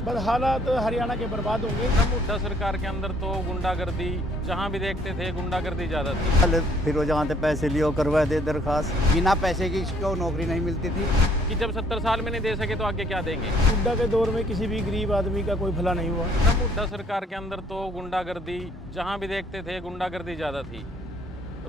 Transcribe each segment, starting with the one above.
बस हालात हरियाणा के बर्बाद होंगे। हम हुड्डा सरकार के अंदर तो गुंडागर्दी जहाँ भी देखते थे गुंडागर्दी ज़्यादा थी। पहले फिर वो जहाँ पैसे लियो करवा दे दरखास्त। बिना पैसे की क्यों नौकरी नहीं मिलती थी। कि जब सत्तर साल में नहीं दे सके तो आगे क्या देंगे? हुड्डा के दौर में किसी भी गरीब आदमी का कोई भला नहीं हुआ। हम हुड्डा सरकार के अंदर तो गुंडागर्दी जहाँ भी देखते थे गुंडागर्दी ज़्यादा थी।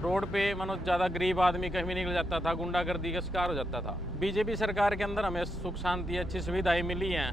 रोड पे मानो ज़्यादा गरीब आदमी कहीं भी निकल जाता था गुंडागर्दी का शिकार हो जाता था। बीजेपी सरकार के अंदर हमें सुख शांति अच्छी सुविधाएँ मिली हैं।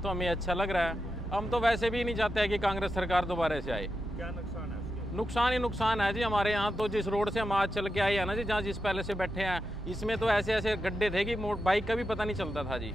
तो हमें अच्छा लग रहा है। हम तो वैसे भी नहीं चाहते हैं कि कांग्रेस सरकार दोबारा से आए। क्या नुकसान है नुकसान ही नुकसान है जी हमारे यहाँ तो जिस रोड से हम आज चल के आए हैं ना जी जहाँ जिस पहले से बैठे हैं इसमें तो ऐसे ऐसे गड्ढे थे कि बाइक का भी पता नहीं चलता था जी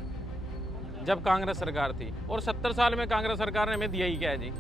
जब कांग्रेस सरकार थी। और सत्तर साल में कांग्रेस सरकार ने हमें दिया ही क्या है जी?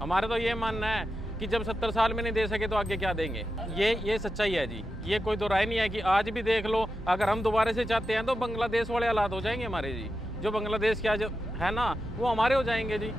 हमारा तो ये मानना है कि जब सत्तर साल में नहीं दे सके तो आगे क्या देंगे? ये ये सच्चाई है जी। ये कोई दो राय नहीं है कि आज भी देख लो अगर हम दोबारा से चाहते हैं तो बांग्लादेश वाले हालात हो जाएँगे हमारे जी। जो बांग्लादेश के आज है ना? वो हमारे हो जाएँगे जी।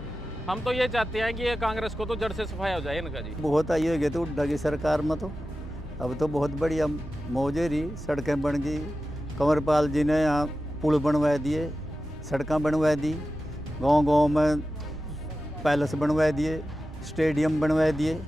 हम तो ये चाहते हैं कि ये कांग्रेस को तो जड़ से सफाया हो जाए इनका जी। बहुत आई हो गए तो उड्डा की सरकार में तो। अब तो बहुत बढ़िया मौजे रही सड़कें बन गई। कंवरपाल जी ने यहाँ पुल बनवा दिए सड़क बनवा दी। गाँव गाँव में पैलेस बनवा दिए स्टेडियम बनवा दिए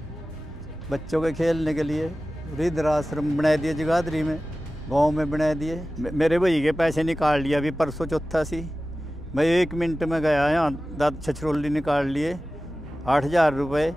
बच्चों के खेलने के लिए वृद्ध आश्रम बना दिए जगाधरी में गाँव में बना दिए। मेरे भाई के पैसे निकाल लिया अभी परसों चौथा सी। मैं एक मिनट में गया यहाँ दाद छछरौली निकाल लिए। आठ हज़ार रुपये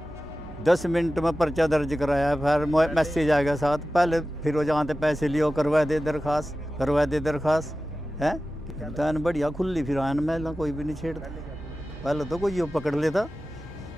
दस मिनट में पर्चा दर्ज कराया, फिर मैसेज आ गया साथ, पहले फिर वो जहाँ पैसे लियो करवा दे दरखास्त करवा दे दरखास्त है? दान बढ़िया खुली फिर आन में कोई भी नहीं छेड़ता। पहले तो कोई यो पकड़ लेता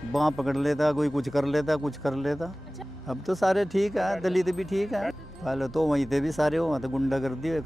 बाँ पकड़ लेता, कोई कुछ कर लेता, कुछ कर लेता। अब तो सारे ठीक है, दलित भी ठीक है। पहले तो वहीं थे भी सारे वहाँ तो गुंडागर्दी हुए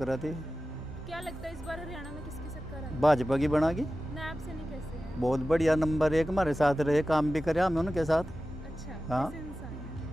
भाजपा की बना की? नैब से नहीं कैसे है। बहुत बढ़िया नंबर एक हमारे साथ रहे काम भी करे हमें उनके साथ। अच्छा हाँ।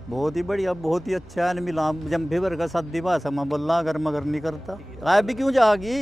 बहुत ही बढ़िया बहुत ही अच्छा है मिला जम्भे भर का सदी भाषा में बोलना अगर मगर नहीं करता। आए भी क्यों जागी?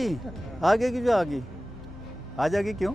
आगे क्यों जागी? आ जाएगी क्यों?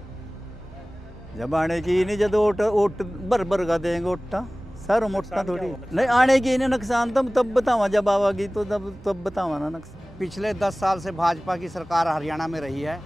जब आने की नहीं जब ओट ओट भर भर का देंगे ओटा। सर मोटा थोड़ी। नहीं आने की नहीं नुकसान तब तब बतावा जब आवागी तो तब तब बतावा ना नुकसान। पिछले दस साल से भाजपा की सरकार हरियाणा में रही है।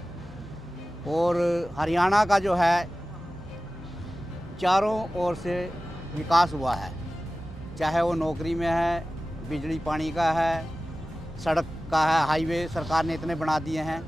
और हरियाणा का जो है चारों ओर से विकास हुआ है। चाहे वो नौकरी में है बिजली पानी का है सड़क का है हाईवे सरकार ने इतने बना दिए हैं।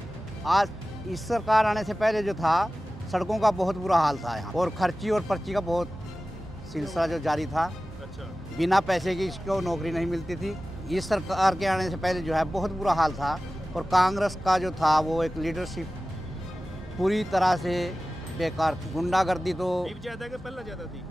आज इस सरकार आने से पहले जो था सड़कों का बहुत बुरा हाल था यहाँ। और खर्ची और पर्ची का बहुत सिलसिला जो जारी था। अच्छा। बिना पैसे की इसको नौकरी नहीं मिलती थी। इस सरकार के आने से पहले जो है बहुत बुरा हाल था। और कांग्रेस का जो था वो एक लीडरशिप पूरी तरह से बेकार थी। गुंडागर्दी तो ज़्यादा कि पहले ज़्यादा थी?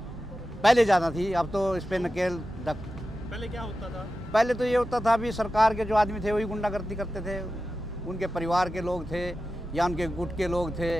पहले ज़्यादा थी अब तो इस पर नकेल डक पहले क्या होता था? पहले तो ये होता था भी सरकार के जो आदमी थे वही गुंडागर्दी करते थे। उनके परिवार के लोग थे या उनके गुट के लोग थे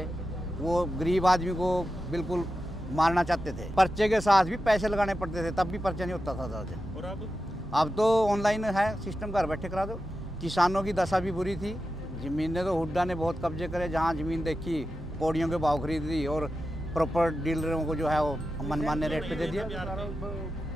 वो गरीब आदमी को बिल्कुल मारना चाहते थे। पर्चे के साथ भी पैसे लगाने पड़ते थे तब भी पर्चा नहीं होता था दर्ज और अब? अब तो ऑनलाइन है सिस्टम घर बैठे करा दो। किसानों की दशा भी बुरी थी ज़मीनें तो हुड्डा ने बहुत कब्जे करे, जहाँ ज़मीन देखी, पौड़ियों के भाव खरीद दी और प्रॉपर डीलरों को जो है वो मनमान्य रेट पे दे दिया।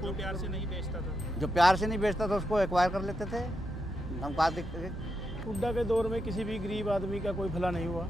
जो प्यार से नहीं बेचता था जो प्यार से नहीं बेचता था उसको एक्वायर कर लेते थे। हम कहा हुड्डा के दौर में किसी भी गरीब आदमी का कोई भला नहीं हुआ।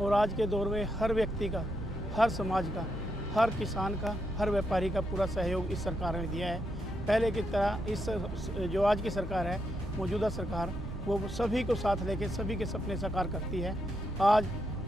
और आज के दौर में हर व्यक्ति का, हर समाज का, हर किसान का, हर व्यापारी का पूरा सहयोग इस सरकार ने दिया है। पहले की तरह इस, जो आज की सरकार है, मौजूदा सरकार वो सभी को साथ लेके, सभी के सपने साकार करती है। आज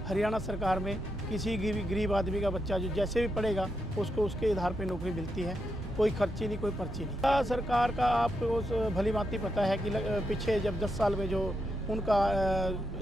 हरियाणा सरकार में किसी गरीब आदमी का बच्चा जो जैसे भी पढ़ेगा, उसको उसके आधार पे नौकरी मिलती है। कोई खर्ची नहीं, कोई पर्ची नहीं। सरकार का आपको उस भली भांति पता है कि पीछे जब 10 साल में जो उनका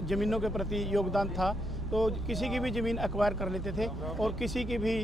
ज़मीनों के प्रति योगदान था तो किसी की भी ज़मीन एक्वायर कर लेते थे और किसी की भी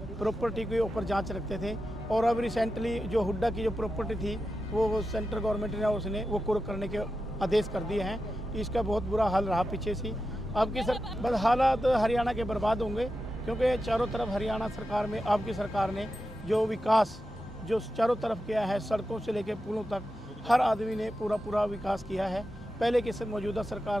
प्रॉपर्टी के ऊपर जाँच रखते थे। और अब रिसेंटली जो हुड्डा की जो प्रॉपर्टी थी, वो सेंट्रल गवर्नमेंट ने उसने वो कुर्क करने के आदेश कर दिए हैं इसका बहुत बुरा हाल रहा पीछे से। आपकी सर, बस हालात हरियाणा के बर्बाद होंगे, क्योंकि चारों तरफ़ हरियाणा सरकार में, आपकी सरकार ने जो विकास, जो चारों तरफ़ किया है, सड़कों से लेकर पुलों तक, हर आदमी ने पूरा पूरा विकास किया है। पहले के मौजूदा सरकार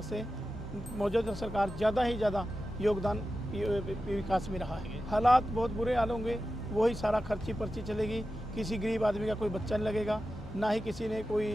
से, मौजूदा सरकार ज़्यादा ही ज़्यादा योगदान विकास में रहा है। हालात बहुत बुरे हाल होंगे, वही सारा खर्ची पर्ची चलेगी, किसी गरीब आदमी का कोई बच्चा नहीं लगेगा, ना ही किसी ने कोई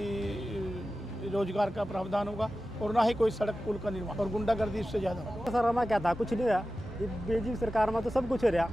रोज़गार का प्रावधान होगा और ना ही कोई सड़क पुल का निर्माण और गुंडागर्दी उससे ज़्यादा होगा। सर हमारा क्या था कुछ नहीं ये बीजेपी सरकार में तो सब कुछ रहा।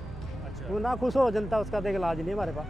अच्छा। वो ना खुश हो जनता उसका देख इलाज नहीं हमारे पास।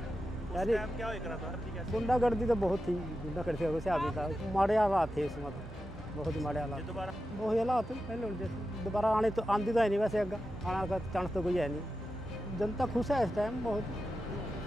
यानी टाइम क्या करा था ठीक गुंडागर्दी तो बहुत थी गुंडागर्दी वैसे अभी था। माड़े हालात थे इसमें तो बहुत ही माड़े हालात। दोबारा? बहुत हालात पहले दोबारा आने तो आंधी तो है नहीं वैसे अग्गा आने का चांस तो कोई है नहीं। जनता खुश है इस टाइम बहुत।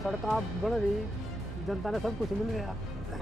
सड़क बन रही जनता ने सब कुछ मिल रहा।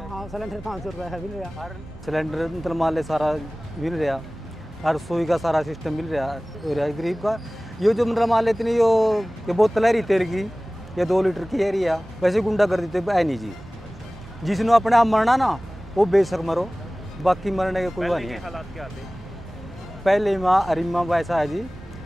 हाँ सिलेंडर पाँच सौ रुपये है मिल रहा। सिलेंडर मतलब मान ले सारा मिल रहा। हर सुई का सारा सिस्टम मिल रहा है गरीब का ये जो मतलब मान लेते नहीं यो ये बोतल है रही तेल की ये दो लीटर की है रिया। वैसे गुंडा कर देते है नहीं जी। जिसने अपने आप मरना ना वो बेशक मरो। बाकी मरने का कोई नहीं। है पहले माँ अरिमा वैसा है जी।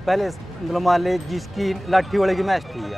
पहले मतलब मान ले जिसकी लाठी वाले की मैच थी।